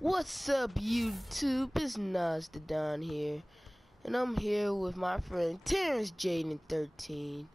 What's up, YouTube? It's Nas the Don here, and I'm here with my friend Terence Jaden 13,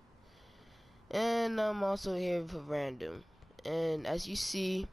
and I'm also here for random. And as you see,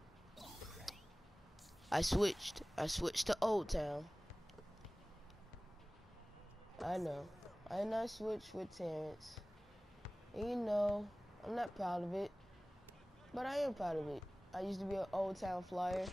I switched. I switched to Old Town. I know. I I switched with Terence. And you know, I'm not proud of it, but I am proud of it. I used to be an Old Town flyer.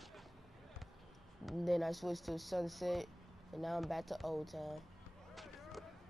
Then I switched to Sunset, and now I'm back to Old Town.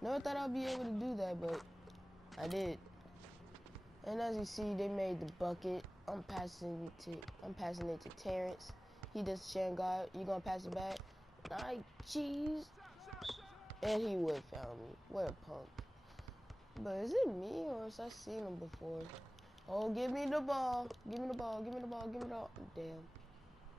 Never thought I'd be able to do that, but I did. And as you see, they made the bucket. I'm passing it to I'm passing it to Terence. He does Shanghai. You gonna pass it back? Nice cheese. And he would found me. What a punk. But is it me or has I seen him before? Oh, give me the ball. Give me the ball. Give me the ball. Give me the ball. Damn.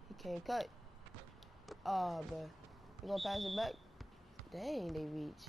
He can't cut. Oh, but you gonna pass it back? Dang, they reach.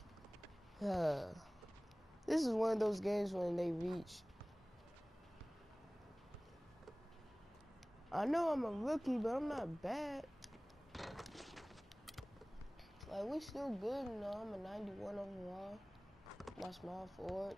This is one of those games when they reach. I know I'm a rookie, but I'm not bad. Like, we still good, you know. I'm a 91 overall. My small forward.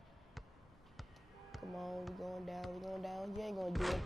Come on, we going down, we going down. You ain't gonna do it.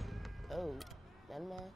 Oh, never mind.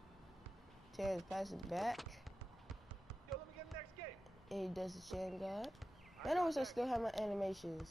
Terence pass it back. And he does the. And I wish I still have my animations.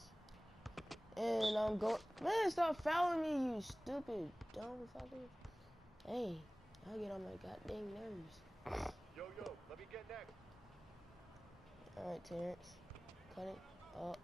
And I'm going. Man, stop fouling me, you stupid dumb fucker. Hey, I'll get on my goddamn nerves. Yo, yo, let me get next. Alright, Terence. Cut it up.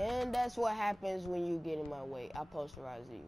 And that's what happens when you get in my way. I posterize you.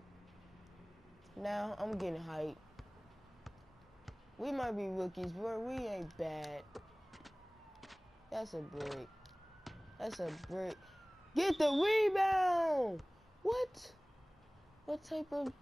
Now, I'm getting hyped. We might be rookies, but we ain't bad. That's a break. That's a break. Get the rebound! What? What type of...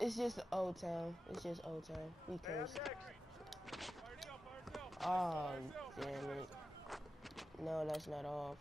It's just Old Town. It's just Old Town. Because... Oh, um, damn it. No, that's not off.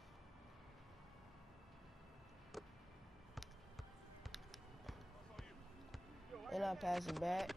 And I pass it back.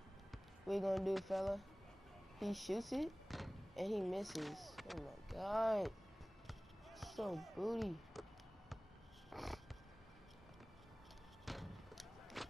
What you gonna do, fella? He shoots it, and he misses. Oh my god. So booty.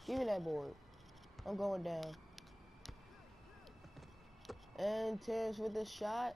Give me that board. I'm going down. And Terence with the shot.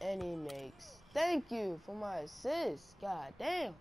And he makes. Thank you for my assist. God damn.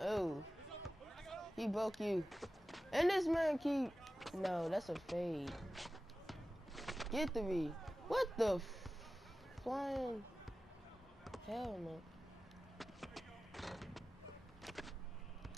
Oh. He broke you. And this man keep... No, that's a fade. Get the V. What the flying... Hell no.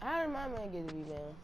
How did my man get the rebound?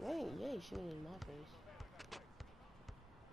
Wait, yeah, he's shooting in my face.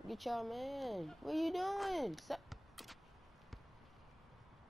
Get y'all man. What are you doing? Stop.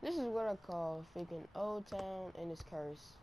This is what I call freaking Old Town and its curse.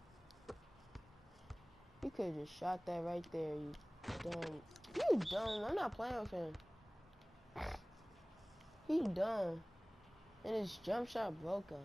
You could have just shot that right there, you dumb. You dumb. I'm not playing with him. He dumb. And his jump shot broke broken.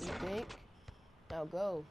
You think? Now go.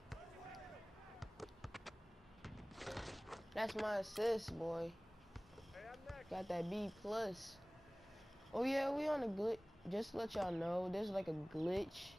That's my assist, boy. Got that B plus. Oh yeah, we on a glitch. Just let y'all know, there's like a glitch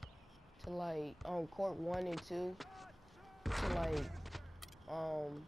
to like on court one and two to like um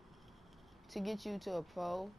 to get you to a pro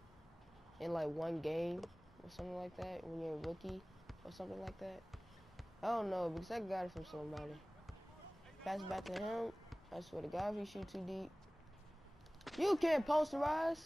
in like one game or something like that when you're a rookie or something like that. I don't know because I got it from somebody. Pass back to him. I swear to God, if you shoot too deep, you can't posterize.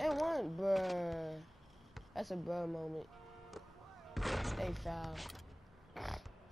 And one, bruh. That's a bruh moment. They foul.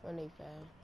When they foul.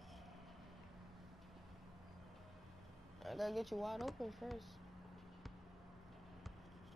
I gotta get you wide open first.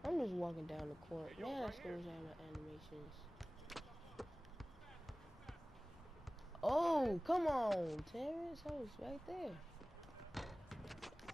I'm just walking down the court. Man, that screws out my animations. Oh, come on, Terence. I was right there.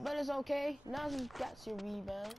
But it's okay. Nas got your rebound.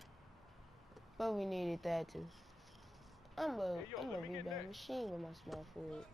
But we needed that too. I'm a I'm a rebound machine with my small forward.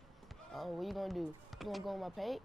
Oh, what you gonna do? You gonna go in my paint?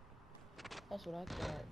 That's what I thought.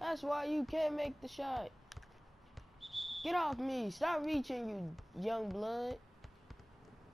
That's why you can't make the shot. Get off me. Stop reaching, you young blood.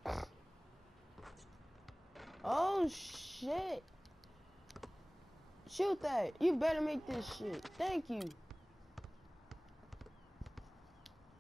Oh, shit. Shoot that. You better make this shit. Thank you.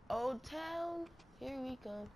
Old Town, here we come.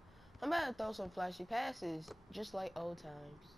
I'm about to throw some flashy passes, just like old times.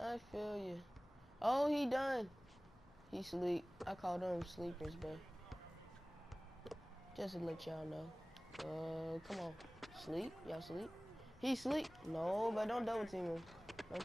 I feel you. Oh, he done. He sleep. I call them sleepers, bro. Just to let y'all know. Uh, come on. Sleep? Y'all sleep? He sleep. No, but don't double team him. Don't,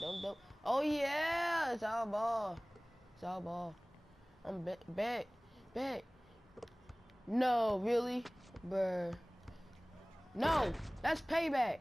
don't double. Oh, yeah. It's all ball. It's all ball. I'm back. Back. Back. No, really? Bruh. No, that's payback.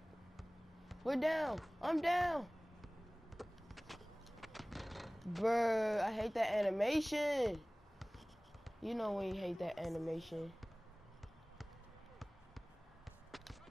We're down. I'm down. Bruh, I hate that animation. You know when you hate that animation.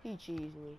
He cheesed me.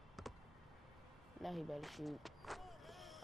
Now he better shoot.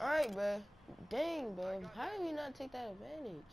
Alright, bruh. Dang, bruh. How did we not take that advantage?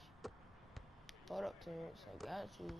Hold up, Terence. I got you.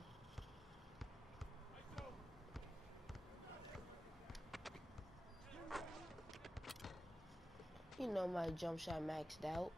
You know my jump shot maxed out.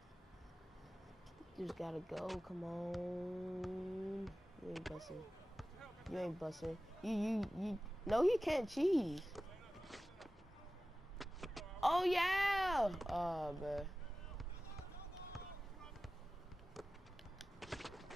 Just gotta go. Come on. You ain't busting. You ain't busting. You you you. No, you can't cheese. Oh yeah. Oh, bruh.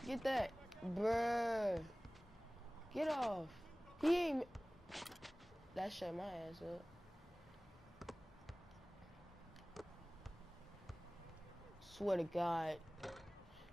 Get that, bruh. Get off. He ain't. That shut my ass up. Swear to God.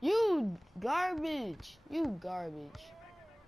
You garbage. You garbage.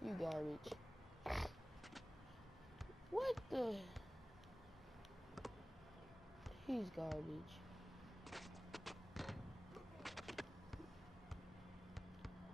You garbage. What the? He's garbage.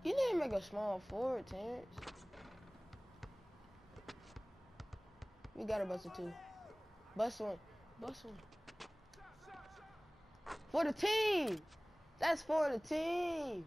You need to make a small forward, Terence. We got a buster too. Bust one. Bust one. For the team! That's for the team!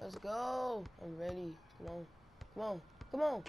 Let's go. I'm ready. Come on. Come on. Come on.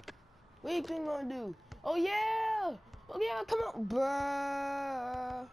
What you think gonna do? Oh yeah! Oh yeah, come on. Bruh.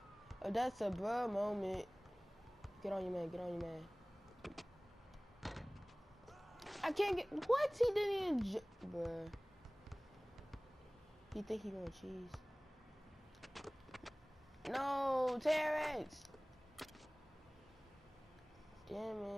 Oh, that's a bruh moment. Get on your man, get on your man. I can't get, what? He didn't even, bruh. You think he gonna cheese? No, Terence! Damn it.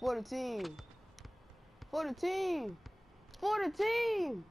For the team. For the team. For the team.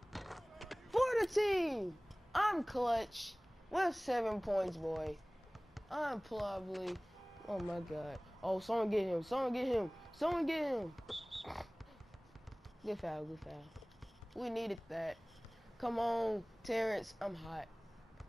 For the team. I'm clutch. With seven points, boy. I'm probably. Oh my god. Oh, someone get him. Someone get him. Someone get him. Good foul. Good foul. We needed that. Come on, Terence. I'm hot.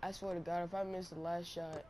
I swear to God, if I miss the last shot,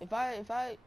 if I, if I,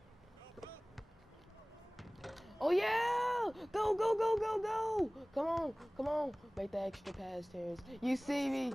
oh yeah, go, go, go, go, go. Come on, come on, make the extra pass, Terence. You see me?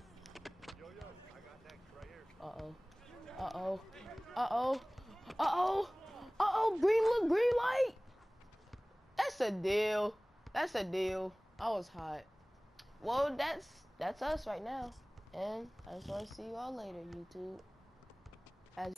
Uh-oh. Uh-oh. Uh-oh. Uh-oh. Uh-oh, green look, green light. That's a deal. That's a deal. I was hot. Well, that's that's us right now. And I just want to see you all later, YouTube. As